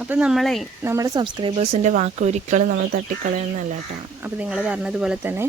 അപ്പം നമ്മളെ നമ്മുടെ സബ്സ്ക്രൈബേഴ്സിന്റെ വാക്ക് ഒരിക്കലും നമ്മൾ തട്ടിക്കളയുന്നല്ല കേട്ടോ അപ്പോൾ നിങ്ങൾ പറഞ്ഞതുപോലെ തന്നെ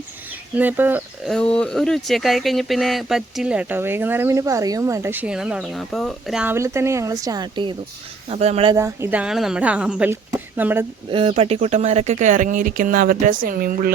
ഇന്നിപ്പോൾ ഒരു ഉച്ചയ്ക്കായി കഴിഞ്ഞ് പിന്നെ പറ്റില്ല കേട്ടോ വൈകുന്നേരം പിന്നെ പറയും വേണ്ട ക്ഷീണം തുടങ്ങും. അപ്പോൾ രാവിലെ തന്നെ ഞങ്ങൾ സ്റ്റാർട്ട് ചെയ്തു. അപ്പോൾ നമ്മളതാ ഇതാണ് നമ്മുടെ ആമ്പൽ നമ്മുടെ പട്ടിക്കൂട്ടന്മാരൊക്കെ ഇറങ്ങിയിരിക്കുന്ന അവരുടെ സ്വിമ്മിംഗ് പൂൾ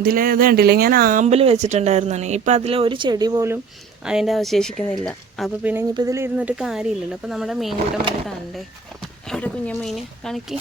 ഇതിൽ ഇത് കണ്ടില്ലേ? ഞാൻ ആമ്പൽ വെച്ചിട്ടുണ്ടായിരുന്നാണ് ഇപ്പം അതിൽ ഒരു ചെടി പോലും അതിന്റെ അവശേഷിക്കുന്നില്ല. അപ്പോൾ പിന്നെ ഇനിയിപ്പോൾ ഇതിൽ ഇരുന്നിട്ട് കാര്യമില്ലല്ലോ. അപ്പോൾ നമ്മുടെ മീൻകൂട്ടന്മാരെ കാണണ്ടേ എവിടെ കുഞ്ഞമ്മീന് കണക്കി?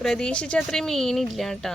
പ്രതീക്ഷിച്ച അത്രയും മീനില്ല കേട്ടോ.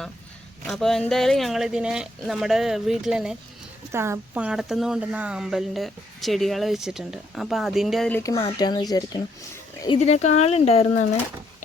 അപ്പോൾ എന്തായാലും ഞങ്ങളിതിനെ നമ്മുടെ വീട്ടിൽ തന്നെ പാടത്തുനിന്ന് കൊണ്ടുവന്ന ആമ്പലിന്റെ ചെടികൾ വെച്ചിട്ടുണ്ട്. അപ്പോൾ അതിന്റെ അതിലേക്ക് മാറ്റാമെന്ന് വിചാരിക്കണം ഇതിനേക്കാളുണ്ടായിരുന്നാണ്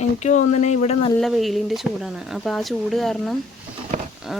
എനിക്ക് തോന്നുന്നത് ഇവിടെ നല്ല വെയിലിന്റെ ചൂടാണ്. അപ്പോൾ ആ ചൂട് കാരണം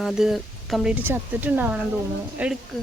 അത് കംപ്ലീറ്റ് ചത്തിട്ടുണ്ടാവണം തോന്നുന്നു. എടുക്ക്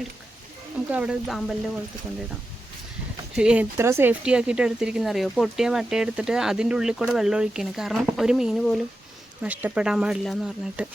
എടുക്ക്. നമുക്ക് അവിടെ ആമ്പലിന്റെ കുളത്തിൽ കൊണ്ടിടാം എത്ര സേഫ്റ്റി ആക്കിയിട്ട് എടുത്തിരിക്കുന്ന അറിയോ പൊട്ടിയ വട്ട എടുത്തിട്ട് അതിന്റെ ഉള്ളിൽ കൂടെ വെള്ളം ഒഴിക്കണം. കാരണം ഒരു മീൻ പോലും നഷ്ടപ്പെടാൻ പാടില്ല എന്ന് പറഞ്ഞിട്ട്.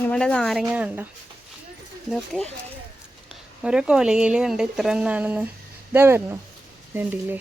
നമ്മുടെ നാരങ്ങ കണ്ടോ? ഇതൊക്കെ ഓരോ കൊലയിൽ കണ്ട് ഇത്ര എന്നാണെന്ന് ഇതാ വരണോ ഇതുണ്ടില്ലേ?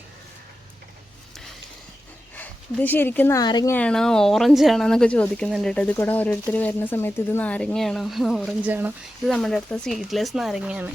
ഇത് ശരിക്കും നാരങ്ങയാണോ? ഓറഞ്ച് ആണോ എന്നൊക്കെ ചോദിക്കുന്നുണ്ട് കേട്ടോ. ഇത് കൂടെ ഓരോരുത്തർ വരുന്ന സമയത്ത് ഇത് നാരങ്ങയാണോ? ഓറഞ്ച് ആണോ? ഇത് നമ്മുടെ അടുത്ത സീഡ്ലെസ് നാരങ്ങയാണ്.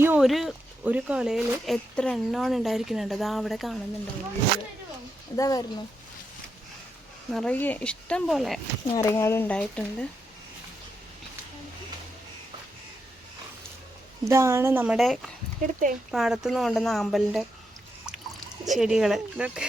ഈ ഒരു ഒരു കൊലയിൽ എത്ര എണ്ണമാണ് ഉണ്ടായിരിക്കുന്നുണ്ട് അതാ അവിടെ കാണുന്നുണ്ടാവും ഇതാ വരുന്നു. നിറയെ ഇഷ്ടം പോലെ നാരങ്ങകൾ ഉണ്ടായിട്ടുണ്ട്. ഇതാണ് നമ്മുടെ എടുത്തേ പാടത്തുനിന്ന് കൊണ്ടുവന്ന ആമ്പലിന്റെ ചെടികൾ ഇതൊക്കെ.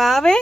വാവേ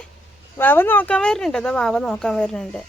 വാവ നോക്കാൻ വരുന്നുണ്ട്. അതാ വാവ നോക്കാൻ വരുന്നുണ്ട്.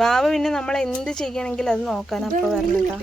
വാവ പിന്നെ നമ്മൾ എന്ത് ചെയ്യണമെങ്കിൽ അത് നോക്കാൻ അപ്പോൾ വരണട്ടാ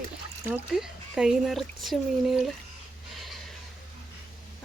നമുക്ക് കൈ നിറച്ച് മീനുകൾ.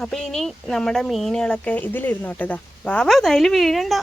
അപ്പോൾ ഇനി നമ്മുടെ മീനുകളൊക്കെ ഇതിലിരുന്നോട്ടതാ വാവ അതിൽ വീഴണ്ട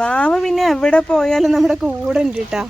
വാവ പിന്നെ എവിടെ പോയാലും നമ്മുടെ കൂടെ ഉണ്ട് കേട്ടാ.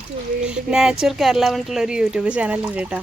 നാച്ചുർ കേരള പറഞ്ഞിട്ടുള്ള ഒരു യൂട്യൂബ് ചാനൽ ഉണ്ട് കേട്ടാ.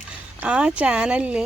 ആ ചാനലിൽ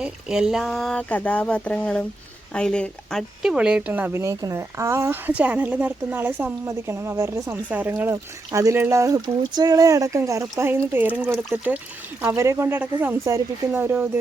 എല്ലാ കഥാപാത്രങ്ങളും അതിൽ അടിപൊളിയായിട്ടാണ് അഭിനയിക്കുന്നത്. ആ ചാനൽ നടത്തുന്ന ആളെ സമ്മതിക്കണം. അവരുടെ സംസാരങ്ങളും അതിലുള്ള പൂച്ചകളെ അടക്കം കറുപ്പായി എന്ന് പേരും കൊടുത്തിട്ട് അവരെ കൊണ്ടടക്കം സംസാരിപ്പിക്കുന്ന ഓരോ ഇത്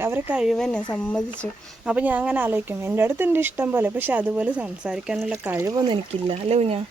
അവരെ കഴിവന്നെ സമ്മതിച്ചു. അപ്പോൾ ഞാൻ അങ്ങനെ ആലോചിക്കും. എന്റെ അടുത്ത് എന്റെ ഇഷ്ടം പോലെ പക്ഷെ അതുപോലെ സംസാരിക്കാനുള്ള കഴിവൊന്നും എനിക്കില്ല. അല്ലേ ഞാൻ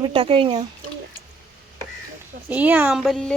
വിട്ടാ കഴിഞ്ഞാ? ഈ ആമ്പലിൽ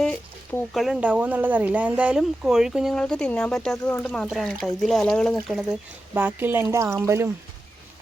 പൂക്കൾ ഉണ്ടാവുമോ എന്നുള്ളതറിയില്ല എന്തായാലും കോഴിക്കുഞ്ഞുങ്ങൾക്ക് തിന്നാൻ പറ്റാത്തത് കൊണ്ട് മാത്രമാണ് കേട്ടോ ഇതിൽ ഇലകൾ നിൽക്കുന്നത് ബാക്കിയുള്ള എന്റെ ആമ്പലും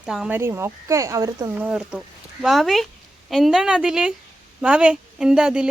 താമരയും ഒക്കെ അവർ തിന്നു തീർത്തു. വാവേ എന്താണ് അതിൽ വാവേ എന്താ അതിൽ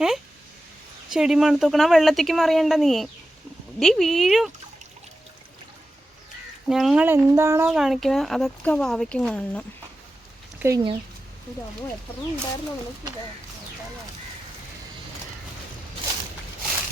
ഏ? ചെടി മണത്തോക്കണം ആ വെള്ളത്തേക്ക് മറിയണ്ട നീ. ദീ വീഴും. ഞങ്ങൾ എന്താണോ കാണിക്കുന്നത് അതൊക്കെ വാവയ്ക്കും കാണണം. കഴിഞ്ഞു? എത്ര ഉണ്ടായിരുന്നു.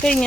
കഴിഞ്ഞ.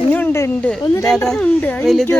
ഇനിയുണ്ട് ഉണ്ട്. ഇതാ, ഇതാ. വലുത്.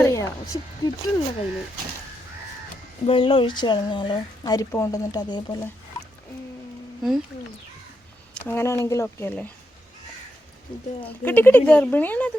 വെള്ളം ഒഴിച്ചു കളഞ്ഞാലോ? അരിപ്പ കൊണ്ടുവന്നിട്ട് അതേപോലെ? അങ്ങനെയാണെങ്കിൽ ഓക്കെ അല്ലേ? ഇത് കിട്ടി കിട്ടി. ഗർഭിണിയാണത്.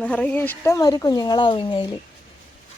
നിറയെ ഇഷ്ടം മാതിരി കുഞ്ഞുങ്ങളാവും ഇനി അതിൽ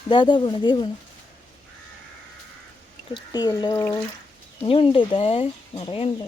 ഇതാ പോണു ദേ പോണു കിട്ടിയല്ലോ. ഇനിയുണ്ട് ഇതേ. നിറയുണ്ട്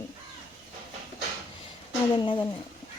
അതന്നെ തന്നെ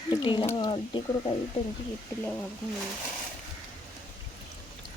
കിട്ടിയില്ല. കൂടെ എനിക്ക് കിട്ടില്ല പറഞ്ഞു.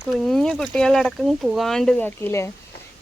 കുഞ്ഞു കുട്ടികളടക്കം പുകാണ്ട് ഇതാക്കിയില്ലേ?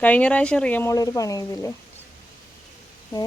കഴിഞ്ഞ പ്രാവശ്യം റിയമോളൊരു ഒരു പണി ചെയ്തില്ലേ? ഏ?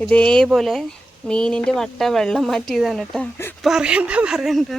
ഇതേപോലെ മീനിന്റെ വട്ട വെള്ളം മാറ്റിയതാണ് കേട്ടോ. പറയണ്ട പറയണ്ട.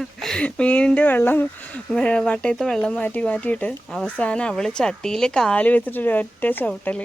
മീനിന്റെ വെള്ളം വട്ടയത്തെ വെള്ളം മാറ്റി മാറ്റിയിട്ട് അവസാനം അവൾ ചട്ടിയിൽ കാൽ വെച്ചിട്ട് ഒരൊറ്റ ചവിട്ടൽ.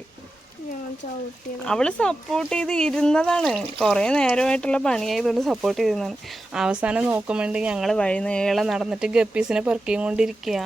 അവൾ സപ്പോർട്ട് ചെയ്ത് ഇരുന്നതാണ്. കുറേ നേരമായിട്ടുള്ള പണിയായതുകൊണ്ട് സപ്പോർട്ട് ചെയ്തിരുന്നതാണ്. അവസാനം നോക്കുമ്പോണ്ട് ഞങ്ങൾ വഴി നീളെ നടന്നിട്ട് ഗപ്പീസിനെ പെറുക്കിയും കൊണ്ടിരിക്കുക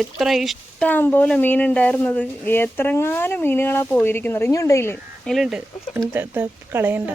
എത്ര ഇഷ്ടം പോലെ മീൻ ഉണ്ടായിരുന്നത് എത്രങ്ങാനും മീനുകളാ പോയിരിക്കുന്നത്. ഇനിയുണ്ടായില്ലേ അതിലുണ്ട് കളയണ്ട.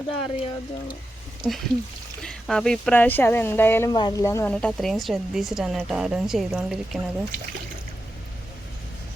അപ്പൊ ഇപ്രാവശ്യം അത് എന്തായാലും പാടില്ല എന്ന് പറഞ്ഞിട്ട് അത്രയും ശ്രദ്ധിച്ചിട്ടാണ് കേട്ടോ. ആരും ചെയ്തുകൊണ്ടിരിക്കുന്നത്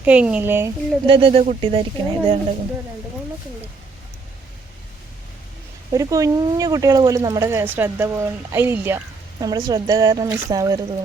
കഴിഞ്ഞില്ലേ? ഇതാ കുട്ടി ധരിക്കണേ ഇത് കണ്ടത് ഉണ്ട്. ഒരു കുഞ്ഞു കുട്ടികളെ പോലും നമ്മുടെ ശ്രദ്ധ പോ അതിലില്ല. നമ്മുടെ ശ്രദ്ധ കാരണം മിസ്സാവരുത്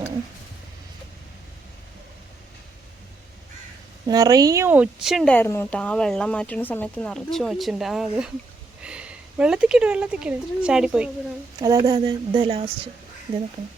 നിറയെ ഒച്ചുണ്ടായിരുന്നു കേട്ടോ. ആ വെള്ളം മാറ്റുന്ന സമയത്ത് നിറച്ചു ഒച്ചുണ്ട്. ആ അത്. വെള്ളത്തിക്കിട് വെള്ളത്തിക്കിട്. ചാടിപ്പോയി. അതെ അതെ അതെ. ഇതാ ലാസ്റ്റ് ഇത് നിൽക്കണം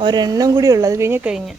ഒരെണ്ണം കൂടി ഉള്ളത് കഴിഞ്ഞ് കഴിഞ്ഞ്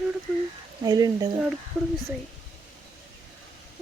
ഇവിടെ പോയി അതിലുണ്ട്. അത്. അടുപ്പൊരു മിസ്സായി.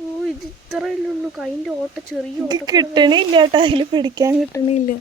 ഓ ഇത് ഇത്രയല്ലുള്ളൂ കൈന്റെ ഓട്ട ചെറിയ ഇത് കിട്ടണില്ല കേട്ടോ. അതിൽ പിടിക്കാൻ കിട്ടണില്ല.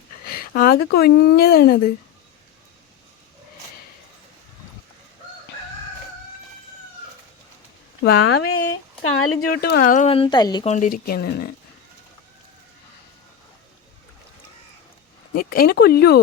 ആകെ കൊഞ്ഞതാണത്. വാവേ കാലും ചൂട്ട് വാവ വന്ന് തല്ലിക്കൊണ്ടിരിക്കാണ് എന്നെ. അതിനെ കൊല്ലുവോ?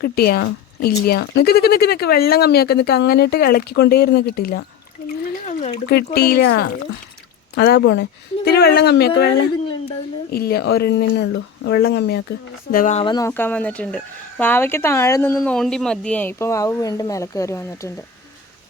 കിട്ടിയാ? ഇല്ല. നിക്ക് നിക്ക് നിക്ക് നിക്ക്. വെള്ളം കമ്മിയാക്ക. നിക്ക് അങ്ങനെ ഇട്ട് ഇളക്കിക്കൊണ്ടേയിരുന്ന്. കിട്ടില്ല കിട്ടിയില്ല. അതാ പോണേ. ഇത്തിരി വെള്ളം കമ്മിയാക്ക. വെള്ളം ഇല്ല. ഒരെണ്ണിനുള്ളൂ. വെള്ളം കമ്മിയാക്ക്. ഇതാ വാവ നോക്കാൻ വന്നിട്ടുണ്ട്. വാവയ്ക്ക് താഴെ നിന്ന് നോണ്ടി മതിയായി. ഇപ്പൊ വാവ വീണ്ടും മേലെ കയറി വന്നിട്ടുണ്ട്.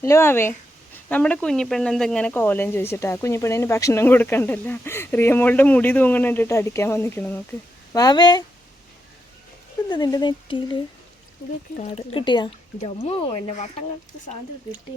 അല്ലേ വാവേ? നമ്മുടെ കുഞ്ഞിപ്പെണ്ണ് എന്തെങ്ങനെ കോലം ചോദിച്ചിട്ടാ? കുഞ്ഞിപ്പെണ്ണിന് ഭക്ഷണം കൊടുക്കണ്ടല്ല. റിയമോളുടെ മുടി തൂങ്ങണിട്ട് അടിക്കാൻ വന്നിക്കണം നോക്ക്. വാവേ? എന്താ നിന്റെ നെറ്റിയിൽ? കാട്. കിട്ടിയാ? ജമ്മു എന്നെ വട്ടം കത്ത് സാധനം കിട്ടി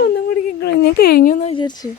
ഒന്നും കൂടി ഞാൻ കഴിഞ്ഞു എന്ന് വിചാരിച്ചു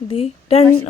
ഇത്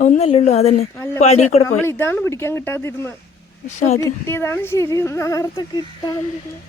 ഒന്നല്ലേ ഉള്ളൂ അതന്നെ. പടി കൂടെ പോയി. ഇതാണ് പിടിക്കാൻ കിട്ടാതിരുന്നത് പക്ഷെ അത് കിട്ടിയതാണ് ശരി നേരത്തെ കിട്ടാതിരുന്നത്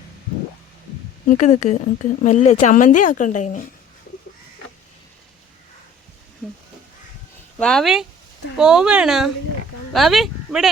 നിക്ക് നിക്ക് നിക്ക് മെല്ലെ ചമ്മന്തി ആക്കണ്ട ഇനി. വാവേ പോവേണ. വാവേ ഇവിടെ.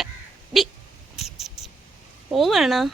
പോവേണ?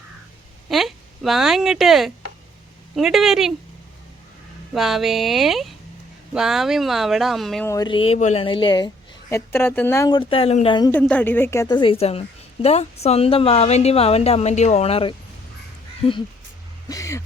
ഏ? വാ ഇങ്ങോട്ട്. ഇങ്ങോട്ട് വരീം. വാവേ. വാവയും വാവയുടെ അമ്മയും ഒരേപോലെയാണ് അല്ലേ എത്ര തിന്നാൻ കൊടുത്താലും രണ്ടും തടി വെക്കാത്ത സൈസാണ് ഇതാ സ്വന്തം വാവന്റെയും വാവന്റെ അമ്മന്റെയും ഓണർ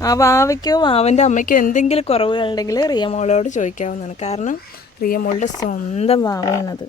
ആ വാവയ്ക്കോ വാവന്റെ അമ്മയ്ക്കോ എന്തെങ്കിലും കുറവുകളുണ്ടെങ്കിൽ റിയമോളോട് ചോദിക്കാവുന്നതാണ്. കാരണം റിയമോളുടെ സ്വന്തം വാവയാണത്.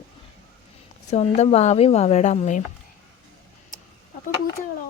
സ്വന്തം വാവയും വാവയുടെ അമ്മയും.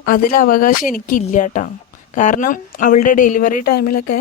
അതിൽ അവകാശം എനിക്കില്ല കേട്ടോ കാരണം അവളുടെ ഡെലിവറി ടൈമിലൊക്കെ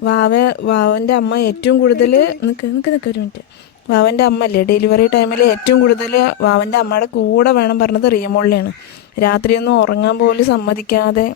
വാവ വാവന്റെ അമ്മ ഏറ്റവും കൂടുതൽ നിൽക്ക് നിൽക്ക് നിൽക്ക് ഒരു മിനിറ്റ്. വാവന്റെ അമ്മ അല്ലേ ഡെലിവറി ടൈമിൽ ഏറ്റവും കൂടുതൽ വാവന്റെ അമ്മയുടെ കൂടെ വേണം പറഞ്ഞത് റിയമോളിനെയാണ്. രാത്രിയൊന്നും ഉറങ്ങാൻ പോലും സമ്മതിക്കാതെ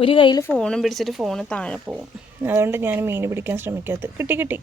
ഒരു കയ്യിൽ ഫോണും പിടിച്ചിട്ട് ഫോണ് താഴെ പോകും അതുകൊണ്ട് ഞാൻ മീൻ പിടിക്കാൻ ശ്രമിക്കാത്തത്. കിട്ടി കിട്ടി.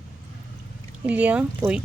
ഇല്ല പോയി.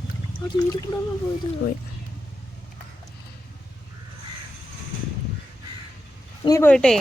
പോയി. നീ പോയിട്ടേ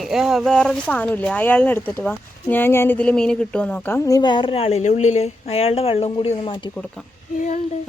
വേറൊരു സാധനമില്ലേ? അയാളിനെ എടുത്തിട്ട് വാ. ഞാൻ ഞാൻ ഇതിൽ മീൻ കിട്ടുമോ നോക്കാം. നീ വേറൊരാളില്ലേ ഉള്ളിൽ? അയാളുടെ വെള്ളം കൂടി ഒന്ന് മാറ്റി കൊടുക്കാം.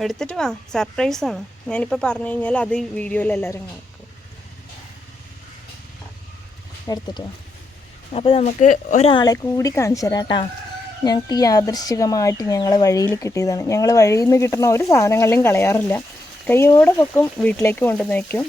എടുത്തിട്ട് വാ. സർപ്രൈസ് ആണ്. ഞാനിപ്പോൾ പറഞ്ഞു കഴിഞ്ഞാൽ അത് ഈ വീഡിയോയിൽ എല്ലാവരും കാണിക്കും എടുത്തിട്ട് വാ. അപ്പോൾ നമുക്ക് ഒരാളെ കൂടി കാണിച്ചു തരാം കേട്ടോ. ഞങ്ങൾക്ക് യാദൃശികമായിട്ട് ഞങ്ങളെ വഴിയിൽ കിട്ടിയതാണ്. ഞങ്ങൾ വഴിയിൽ നിന്ന് കിട്ടുന്ന ഒരു സാധനങ്ങളിലും കളയാറില്ല. കൈയോടെ പൊക്കും വീട്ടിലേക്ക് കൊണ്ടുവന്ന് വയ്ക്കും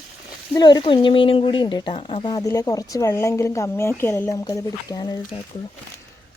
ഇതിലൊരു കുഞ്ഞു മീനും കൂടി ഉണ്ട് കേട്ടോ അപ്പോൾ അതിലെ കുറച്ച് വെള്ളമെങ്കിലും കമ്മിയാക്കിയാലല്ലേ നമുക്കത് പിടിക്കാനൊരു ഇതാക്കുള്ളൂ.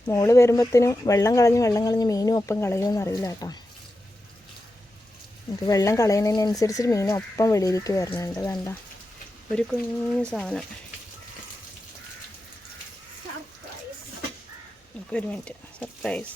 മോൾ വരുമ്പോഴത്തേനും വെള്ളം കളഞ്ഞ് വെള്ളം കളഞ്ഞ് മീനും ഒപ്പം കളയുമെന്ന് അറിയില്ല കേട്ടോ ഇത് വെള്ളം കളയുന്നതിനനുസരിച്ച് മീനും ഒപ്പം വെളിയിലേക്ക് വരുന്നുണ്ട് വേണ്ട? ഒരു കുഞ്ഞു സാധനം. നമുക്ക് ഒരു മിനിറ്റ്. സർപ്രൈസ്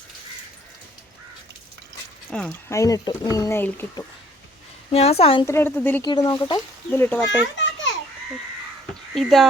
ആ അതിനിട്ടു. മീനിനെ അതിലേക്ക് ഇട്ടു ഞാൻ സാധനത്തിന്റെ അടുത്ത് ഇതിലേക്ക് ഇട്ട് നോക്കട്ടെ? ഇതിലിട്ട് വട്ടെ ഇതാ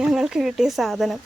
ഞങ്ങൾക്ക് കിട്ടിയ സാധനം.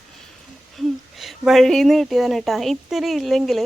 വഴിയിൽ നിന്ന് കിട്ടിയതാണ് കേട്ടാ. ഇത്തിരി ഇല്ലെങ്കിൽ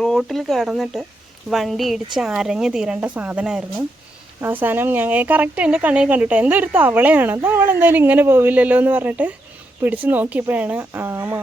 റോട്ടിൽ കിടന്നിട്ട് വണ്ടി ഇടിച്ച് അരഞ്ഞ് തീരേണ്ട സാധനമായിരുന്നു. അവസാനം ഞങ്ങൾ കറക്റ്റ് എന്റെ കണ്ണിൽ കണ്ടിട്ടോ? എന്തോ ഒരു തവളയാണ്. തവള എന്തായാലും ഇങ്ങനെ പോവില്ലല്ലോ എന്ന് പറഞ്ഞിട്ട് പിടിച്ച് നോക്കിയപ്പോഴാണ് ആമ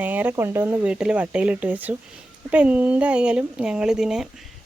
നേരെ കൊണ്ടുവന്ന് വീട്ടിൽ വട്ടയിലിട്ട് വെച്ചു. അപ്പോൾ എന്തായാലും ഞങ്ങളിതിനെ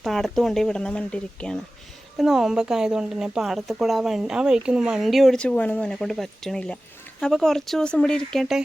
പാടത്ത് കൊണ്ടുപോയി വിടണം പറഞ്ഞിട്ടിരിക്കുകയാണ്. ഇപ്പം നോമ്പൊക്കെ ആയതുകൊണ്ട് തന്നെ പാടത്ത് കൂടെ ആ വണ്ടി ആ വഴിക്കൊന്നും വണ്ടി ഓടിച്ച് പോകാനൊന്നും എന്നെ കൊണ്ട് പറ്റണില്ല. അപ്പോൾ കുറച്ച് ദിവസം ഇവിടെ ഇരിക്കട്ടെ.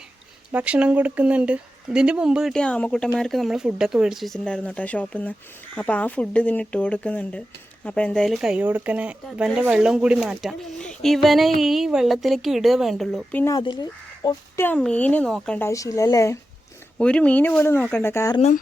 ഭക്ഷണം കൊടുക്കുന്നുണ്ട്. ഇതിന്റെ മുമ്പ് കിട്ടിയ ആമക്കുട്ടന്മാർക്ക് നമ്മൾ ഫുഡൊക്കെ മേടിച്ച് വെച്ചിട്ടുണ്ടായിരുന്നു കേട്ടോ ഷോപ്പിൽ നിന്ന് അപ്പോൾ ആ ഫുഡ് ഇതിന് ഇട്ട് കൊടുക്കുന്നുണ്ട്. അപ്പോൾ എന്തായാലും കൈ കൊടുക്കണ. ഇവന്റെ വെള്ളം കൂടി മാറ്റാം. ഇവനെ ഈ വെള്ളത്തിലേക്ക് ഇടുക വേണ്ടുള്ളൂ. പിന്നെ അതിൽ ഒറ്റ മീൻ നോക്കേണ്ട ആവശ്യമില്ല അല്ലേ? ഒരു മീൻ പോലും നോക്കണ്ട. കാരണം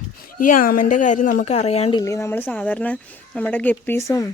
ഈ ആമന്റെ കാര്യം നമുക്ക് അറിയാണ്ടില്ലേ? നമ്മൾ സാധാരണ നമ്മുടെ ഗപ്പീസും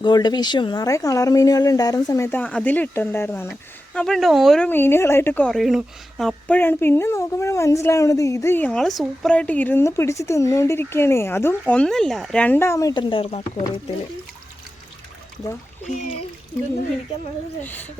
ഗോൾഡ് ഫിഷും നിറയെ കളർ മീനുകൾ ഉണ്ടായിരുന്ന സമയത്ത് അതിലിട്ടുണ്ടായിരുന്നതാണ് അപ്പോൾ ഓരോ മീനുകളായിട്ട് കുറയണു. അപ്പോഴാണ് പിന്നെ നോക്കുമ്പോഴാണ് മനസ്സിലാവണത് ഇത് ഇയാൾ സൂപ്പറായിട്ട് ഇരുന്ന് പിടിച്ച് തിന്നുകൊണ്ടിരിക്കുകയാണേ അതും ഒന്നല്ല രണ്ടാമ ഇട്ടുണ്ടായിരുന്നു അക്വറിയത്തിൽ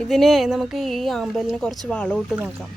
ഇതിന് നമുക്ക് ഈ ആമ്പലിന് കുറച്ച് വളം ഇട്ട് നോക്കാം.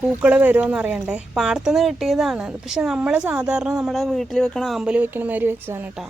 പൂക്കൾ വരുമോയെന്ന് അറിയണ്ടേ? പാടത്തുനിന്ന് കിട്ടിയതാണ്. പക്ഷെ നമ്മൾ സാധാരണ നമ്മുടെ വീട്ടിൽ വെക്കണ ആമ്പൽ വെക്കണ മാതിരി വെച്ചതാണ് കേട്ടോ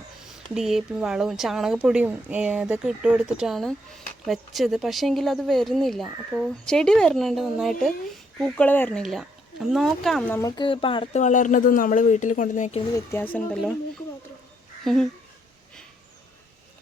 ഡി എ പി വളവും ചാണകപ്പൊടിയും ഇതൊക്കെ ഇട്ട് കൊടുത്തിട്ടാണ് വെച്ചത്. പക്ഷേ എങ്കിൽ അത് വരുന്നില്ല. അപ്പോൾ ചെടി വരുന്നുണ്ട് നന്നായിട്ട്. പൂക്കൾ വരണില്ല. നോക്കാം. നമുക്ക് പാടത്ത് വളരുന്നതും നമ്മൾ വീട്ടിൽ കൊണ്ടുവന്ന് വയ്ക്കുന്നത് വ്യത്യാസം ഉണ്ടല്ലോ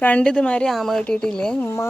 പണ്ട് ആമ കെട്ടിയിട്ടില്ലേ? ഉമ്മ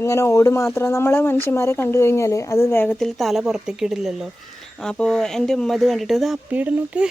ഇങ്ങനെ ഓട് മാത്രം നമ്മളെ മനുഷ്യന്മാരെ കണ്ടു കഴിഞ്ഞാൽ അത് വേഗത്തിൽ തല പുറത്തേക്ക് ഇടില്ലല്ലോ. അപ്പോൾ എന്റെ ഉമ്മ ഇത് കണ്ടിട്ട് ഇത് അപ്പിയിടണൊക്കെ?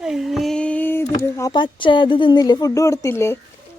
ഇത് ആ പച്ച അത് തിന്നില്ലേ? ഫുഡ് കൊടുത്തില്ലേ?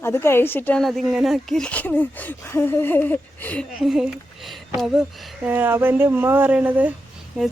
അത് കഴിച്ചിട്ടാണ് അതിങ്ങനെ ആക്കിയിരിക്കുന്നത് അപ്പോൾ അപ്പോൾ എന്റെ ഉമ്മ പറയണത്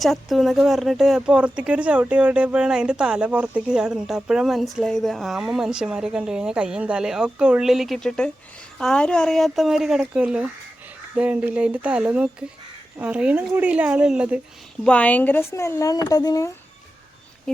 ചത്തു എന്നൊക്കെ പറഞ്ഞിട്ട് പുറത്തേക്ക് ഒരു ചവിട്ടി ഓടിയപ്പോഴാണ് അതിന്റെ തല പുറത്തേക്ക് ചാടുന്നുണ്ട് അപ്പോഴാണ് മനസ്സിലായത് ആമ മനുഷ്യന്മാരെ കണ്ടു കഴിഞ്ഞാൽ കയ്യും തലയും ഒക്കെ ഉള്ളിലേക്ക് ഇട്ടിട്ട് ആരും അറിയാത്ത മാതിരി കിടക്കുമല്ലോ. ഇത് കണ്ടില്ല? അതിന്റെ തല നോക്ക്. അറിയണം കൂടിയില്ല ആളുള്ളത്. ഭയങ്കര സ്മെല്ലാണ് കേട്ടോ അതിന്.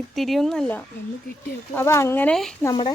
ഇത്തിരിയൊന്നല്ല അപ്പോൾ അങ്ങനെ നമ്മുടെ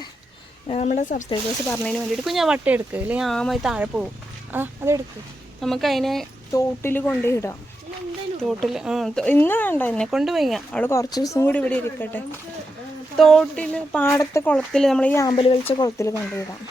നമ്മുടെ സബ്സ്ക്രൈബേഴ്സ് പറഞ്ഞതിന് വേണ്ടിയിട്ട് കുഞ്ഞാ വട്ടം എടുക്കുക അല്ലെങ്കിൽ ആമായി താഴെ പോകും. ആ അതെടുക്ക് നമുക്ക് അതിനെ തോട്ടിൽ കൊണ്ടുപോയി ഇടാം. തോട്ടിൽ ഇന്ന് വേണ്ട എന്നെ കൊണ്ട് വയ്യ. അവൾ കുറച്ച് ദിവസം കൂടി ഇവിടെ ഇരിക്കട്ടെ. തോട്ടിൽ പാടത്തെ കുളത്തിൽ നമ്മൾ ഈ ആമ്പൽ വലിച്ച കുളത്തിൽ കൊണ്ടുവിടാം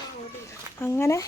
അങ്ങനെ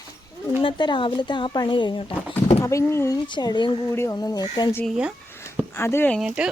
ഇന്നത്തെ രാവിലത്തെ ആ പണി കഴിഞ്ഞു അപ്പം ഇനി ഈ ചെടിയും കൂടി ഒന്ന് നീക്കം ചെയ്യുക അത് കഴിഞ്ഞിട്ട്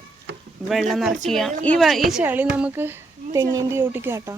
വെള്ളം നിറക്കിയ ഈ ഈ ചളി നമുക്ക് തെങ്ങിന്റെ ചോട്ടിക്ക് കേട്ടോ.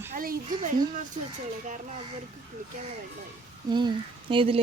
ഇതിൽ?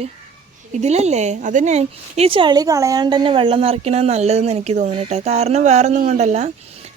ഇതിലല്ലേ? അതന്നെ. ഈ ചളി കളയാണ്ട് തന്നെ വെള്ളം നിറയ്ക്കണത് നല്ലതെന്ന് എനിക്ക് തോന്നിട്ടെ കാരണം വേറൊന്നും കൊണ്ടല്ല.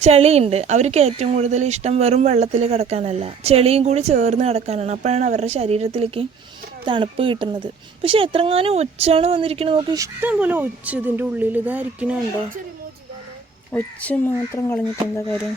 ചെളിയുണ്ട്. അവർക്ക് ഏറ്റവും കൂടുതൽ ഇഷ്ടം വെറും വെള്ളത്തിൽ കിടക്കാനല്ല. ചെളിയും കൂടി ചേർന്ന് കിടക്കാനാണ്. അപ്പോഴാണ് അവരുടെ ശരീരത്തിലേക്ക് തണുപ്പ് കിട്ടുന്നത്. പക്ഷെ എത്രങ്ങാനും ഒച്ചാണ് വന്നിരിക്കുന്നത് നോക്കി ഇഷ്ടം പോലെ ഒച്ച ഇതിന്റെ ഉള്ളിൽ ഇതായിരിക്കണുണ്ടോ ഒച്ച മാത്രം കളഞ്ഞിട്ട് എന്താ കാര്യം?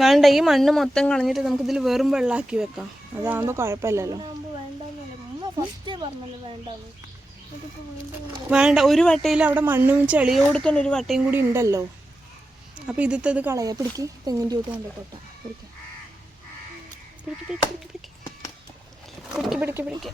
വേണ്ട ഈ മണ്ണ് മൊത്തം കളഞ്ഞിട്ട് നമുക്കിതിൽ വെറും വെള്ളാക്കി വെക്കാം. അതാകുമ്പോൾ കുഴപ്പമില്ലല്ലോ. വേണ്ട ഒരു വട്ടയിൽ അവിടെ മണ്ണും ചെളിയോടുത്തുള്ള ഒരു വട്ടയും കൂടി ഉണ്ടല്ലോ. അപ്പോൾ ഇതിത്തെ ഇത് കളയാ. പിടിക്ക് തെങ്ങിന്റെ ചോട്ട് കൊണ്ടിട്ടോട്ടാ പിടിക്ക് പിടിക്ക് പിടിക്ക് പിടിക്ക്. പിടിക്ക് പിടിക്ക് പിടിക്ക്.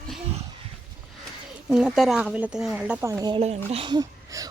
ഇന്നത്തെ രാവിലത്തെ ഞങ്ങളുടെ പണികൾ കണ്ട?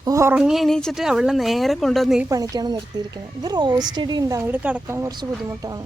ഉറങ്ങി എണീച്ചിട്ട് അവളെ നേരെ കൊണ്ടുവന്ന് ഈ പണിക്കാണ് നിർത്തിയിരിക്കുന്നത്. ഇത് റോസ്റ്റ് ഇടി ഉണ്ട്. അങ്ങോട്ട് കിടക്കാൻ കുറച്ച് ബുദ്ധിമുട്ടാണ്.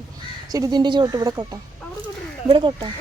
ശരി ഇതിന്റെ ചോട്ട് ഇവിടെ കൊട്ടാം. ഇവിടെ കൊട്ടാം.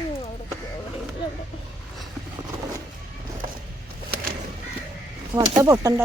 വട്ട പൊട്ടണ്ട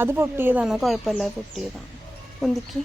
അത് പൊട്ടിയതാണ്. കുഴപ്പമില്ല പൊട്ടിയതാണ്. പൊന്തിക്ക്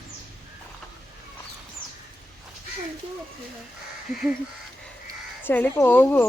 ചെളി പോകുമോ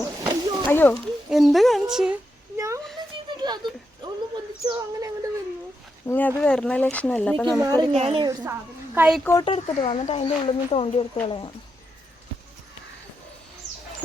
അയ്യോ എന്ത് കാണിച്ച്? ഇനി അത് വരുന്ന ലക്ഷണമല്ല. അപ്പൊ നമുക്ക് കൈക്കോട്ട് എടുത്തിട്ട് വന്നിട്ട് അതിന്റെ ഉള്ളിൽ നിന്ന് തോണ്ടി എടുത്ത് കളയാം.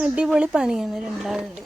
അടിപൊളി പണിയാണ് രണ്ടാളുണ്ട്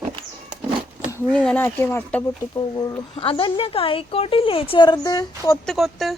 ഇനി ഇങ്ങനെ ആക്കി വട്ട പൊട്ടി പോകുള്ളൂ അതല്ല കൈക്കോട്ടില്ലേ? ചെറുത് കൊത്ത് കൊത്ത്.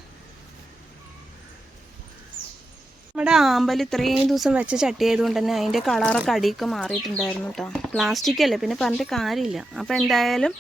നമ്മുടെ ആമ്പൽ ഇത്രയും ദിവസം വെച്ച ചട്ടി ആയതുകൊണ്ട് തന്നെ അതിന്റെ കളറൊക്കെ അടിയൊക്കെ മാറിയിട്ടുണ്ടായിരുന്നു കേട്ടോ പ്ലാസ്റ്റിക് അല്ലേ? പിന്നെ പറഞ്ഞിട്ട് കാര്യമില്ല. അപ്പോൾ എന്തായാലും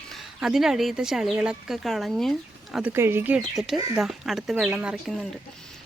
അതിന്റെ അടിയത്തെ ചളികളൊക്കെ കളഞ്ഞ് അത് കഴുകി എടുത്തിട്ട് ഇതാ അടുത്ത് വെള്ളം നിറയ്ക്കുന്നുണ്ട്.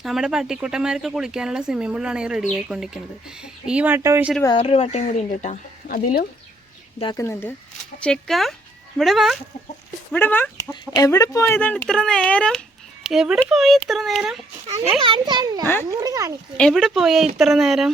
നമ്മുടെ പട്ടിക്കുട്ടന്മാർക്ക് കുളിക്കാനുള്ള സ്വിമ്മിംഗ് പൂളാണ് ഈ റെഡി ആയിക്കൊണ്ടിരിക്കുന്നത്. ഈ വട്ടം ഒഴിച്ചിട്ട് വേറൊരു വട്ടയും കൂടി ഉണ്ട് കേട്ടോ അതിലും ഇതാക്കുന്നുണ്ട്. ചെക്ക ഇവിടെ വാ. ഇവിടെ വാ. എവിടെ പോയതാണ് ഇത്ര നേരം? എവിടെ പോയി ഇത്ര നേരം? എവിടെ പോയ ഇത്ര നേരം?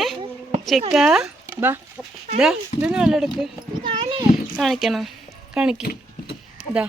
ഏ? ചെക്ക ബാ ഇതൊന്ന് കാണിക്കണം. കാണിക്ക്. ഇതാ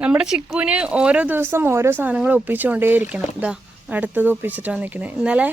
നമ്മുടെ ചിക്കുവിന് ഓരോ ദിവസം ഓരോ സാധനങ്ങൾ ഒപ്പിച്ചുകൊണ്ടേയിരിക്കണം. ഇതാ അടുത്തത് ഒപ്പിച്ചിട്ടാണ് നിൽക്കുന്നത് ഇന്നലെ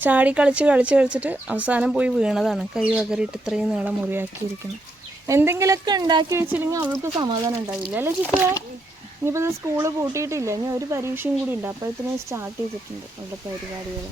ചാടി കളിച്ച് കളിച്ച് കളിച്ചിട്ട് അവസാനം പോയി വീണതാണ്. കൈ വകറിയിട്ട് ഇത്രയും നീളം മുറിയാക്കിയിരിക്കുന്നത് എന്തെങ്കിലുമൊക്കെ ഉണ്ടാക്കി വെച്ചില്ലെങ്കിൽ അവൾക്ക് സമാധാനം ഉണ്ടാവില്ല. അല്ലേ ചിക്കുവേ? ഇനിയിപ്പോൾ സ്കൂൾ സ്കൂൾ പൂട്ടിയിട്ടില്ല? ഇനി ഒരു പരീക്ഷയും കൂടി ഉണ്ട്. അപ്പോഴത്തേനും സ്റ്റാർട്ട് ചെയ്തിട്ടുണ്ട് അവിടെ പരിപാടികൾ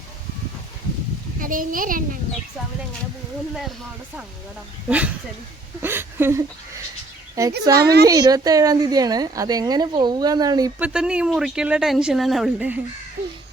എക്സാമിന് ഇരുപത്തി ഏഴാം തീയതിയാണ്. അതെങ്ങനെ പോവുക എന്നാണ്. ഇപ്പൊ തന്നെ ഈ മുറിക്കുള്ള ടെൻഷനാണ് അവളുടെ.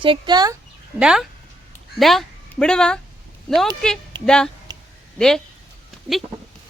ചെക്ക ഡാ ഡാ ഇവിടെ വാ. നോക്ക് ഡാ ദേ ഡി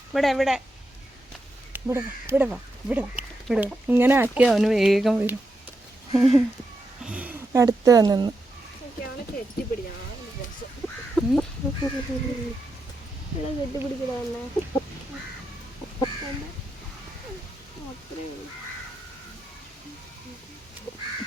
ഇവിടെ ഇവിടെ. ഇവിടെ വാ ഇവിടെ വാ ഇവിടെ വാ. ഇവിടെ ഇങ്ങനെ ആക്കി അവന് വേഗം വരും. അടുത്ത് വന്നു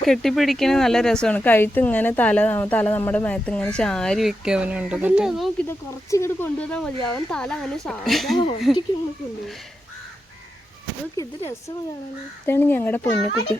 കെട്ടിപ്പിടിക്കണം നല്ല രസമാണ്. കഴുത്ത് ഇങ്ങനെ തല തല നമ്മുടെ മേത്ത് ഇങ്ങനെ ചാരി വെക്കവനുണ്ട് നോക്കിത് കുറച്ചിങ്ങോട്ട് കൊണ്ടുവന്നാൽ മതി. അവൻ തല അങ്ങനെ സാധാ ഒറ്റയ്ക്ക് ഇങ്ങനെ കൊണ്ടുപോകും അതൊക്കെ എന്ത് രസമാണ് കാണാൻ ഇതാണ് ഞങ്ങളുടെ പൊന്നുകുട്ടി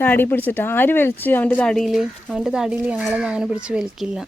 താടി പിടിച്ചിട്ട്. ആര് വലിച്ചു അവന്റെ താടിയിൽ അവന്റെ താടിയിൽ ഞങ്ങളൊന്നും അങ്ങനെ പിടിച്ച് വലിക്കില്ല.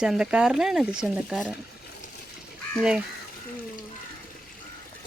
ചന്തക്കാരനാണത് ചന്തക്കാരൻ. അല്ലേ?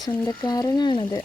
ചന്തക്കാരനാണത്.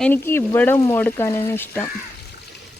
എനിക്ക് ഇവിടെ ഉമ്മ കൊടുക്കാനാണ് ഇഷ്ടം.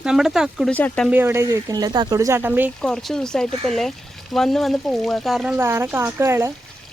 നമ്മുടെ തക്കുടു ചട്ടമ്പി എവിടെ ചോദിക്കുന്നില്ല തക്കുടു ചട്ടമ്പി കുറച്ച് ദിവസമായിട്ട് ഇപ്പം വന്ന് വന്ന് പോവുക. കാരണം വേറെ കാക്കകൾ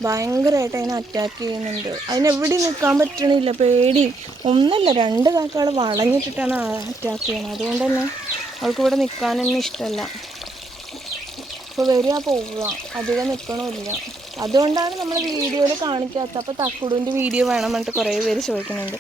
ഭയങ്കരമായിട്ട് അതിനെ അറ്റാക്ക് ചെയ്യുന്നുണ്ട്. അതിനെവിടെ നിൽക്കാൻ പറ്റണില്ല പേടി. ഒന്നല്ല രണ്ട് കാക്കകൾ വളഞ്ഞിട്ടിട്ടാണ് അറ്റാക്ക് ചെയ്യുന്നത്. അതുകൊണ്ട് തന്നെ അവൾക്ക് ഇവിടെ നിൽക്കാനൊന്നും ഇഷ്ടമല്ല. ഇപ്പോൾ വരിക പോവുക. അധികം നിൽക്കണമില്ല അതുകൊണ്ടാണ് നമ്മൾ വീഡിയോയിൽ കാണിക്കാത്ത അപ്പോൾ തക്കുടുവിന്റെ വീഡിയോ വേണം എന്നിട്ട് കുറേ പേര് ചോദിക്കുന്നുണ്ട്.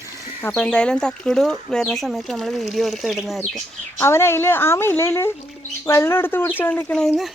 അപ്പോൾ എന്തായാലും തക്കുടു വരുന്ന സമയത്ത് നമ്മൾ വീഡിയോ എടുത്ത് ഇടുന്നതായിരിക്കും. അവൻ അതിൽ ആ മില്ലയിൽ വെള്ളം എടുത്ത് കുടിച്ചുകൊണ്ടിരിക്കണേന്ന്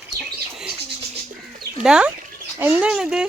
ഡാ എന്താണിത്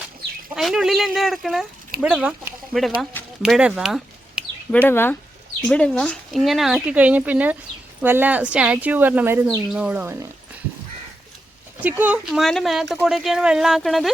അതിന്റെ ഉള്ളിൽ എന്താ കിടക്കണ? ഇവിടെ വാ ഇവിടെ വാ ഇവിടെ വാ ഇവിടെ വാ ഇവിടെ വാ. ഇങ്ങനെ ആക്കി കഴിഞ്ഞ പിന്നെ വല്ല സ്റ്റാച്യു പറഞ്ഞ മാതിരി നിന്നോളൂ അവന്. ചിക്കു ഉമ്മാന്റെ മേത്തെ കൂടെയൊക്കെയാണ് വെള്ളം ആക്കണത്.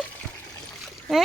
ഏ?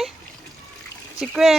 ചിക്കുവേ.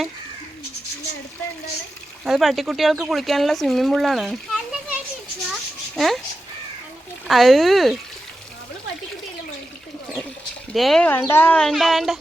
അത് പട്ടിക്കുട്ടികൾക്ക് കുളിക്കാനുള്ള സ്വിമ്മിംഗ് പൂളാണ് ഏ? അത്. ദേ വേണ്ട വേണ്ട വേണ്ട.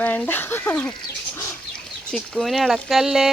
വേണ്ട. ചിക്കുവിനെ ഇളക്കല്ലേ?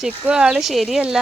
ചിക്കു ആൾ ശരിയല്ല.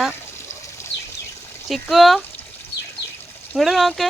ചിക്കു ഇങ്ങോട്ട് നോക്ക്.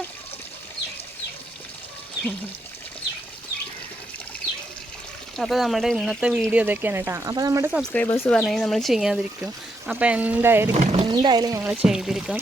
അപ്പോൾ നമ്മുടെ ഇന്നത്തെ വീഡിയോ ഇതൊക്കെയാണ് കേട്ടോ. അപ്പോൾ നമ്മുടെ സബ്സ്ക്രൈബേഴ്സ് പറഞ്ഞാൽ നമ്മൾ ചെയ്യാതിരിക്കും. അപ്പോൾ എന്തായിരിക്കും എന്തായാലും ഞങ്ങൾ ചെയ്തിരിക്കും.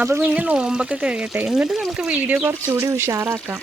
അപ്പോൾ പിന്നെ നോമ്പൊക്കെ കഴിയട്ടെ. എന്നിട്ട് നമുക്ക് വീഡിയോ കുറച്ചുകൂടി ഉഷാറാക്കാം.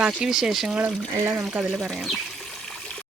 ബാക്കി വിശേഷങ്ങളും എല്ലാം നമുക്കതിൽ പറയാം.